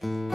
thank mm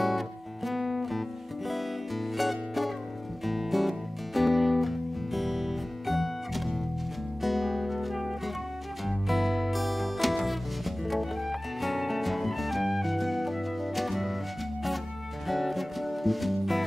-hmm. you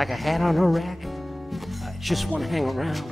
like a hat on a rack. I just want to hang around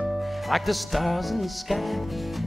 like the stars in the sky.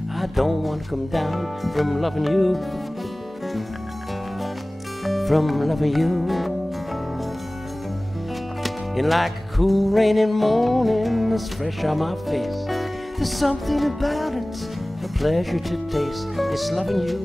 I don't want to come down from loving you, from loving you. And like a cool rainy morning that's fresh on my face, there's something about it, a pleasure to taste. It's loving you,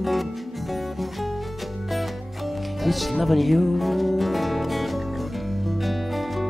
it's loving you.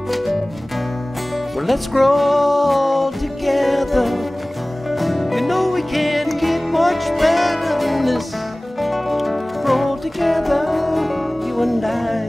Well, let's grow together. You know we can't get much better than this. Grow together, you and I.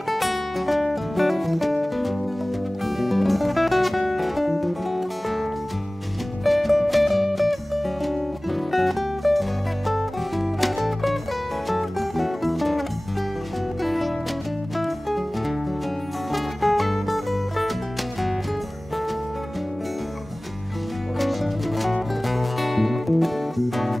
Like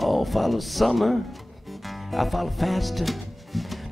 fall follows summer, I follow faster.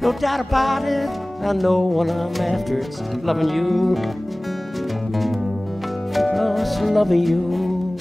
No doubt about it, I know what I'm after. It's loving you. Oh, it's loving you.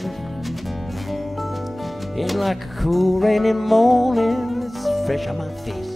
It's like a cool rainy morning, it's fresh on my face.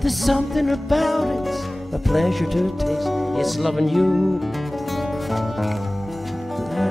There's something about it, a pleasure to taste. It's loving you.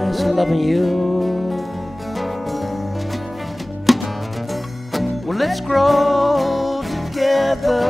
It's loving you. Let's grow together.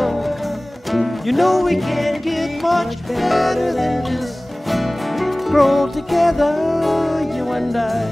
You know we can't get much better than just grow together, you and I.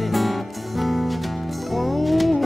Mm.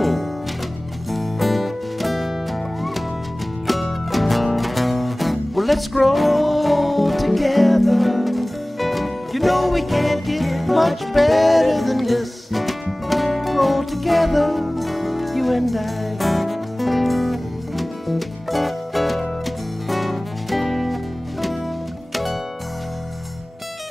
Well, let's grow together. You know we can't get much better than this. Grow together, you and I.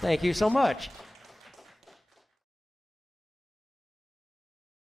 Thank you so much.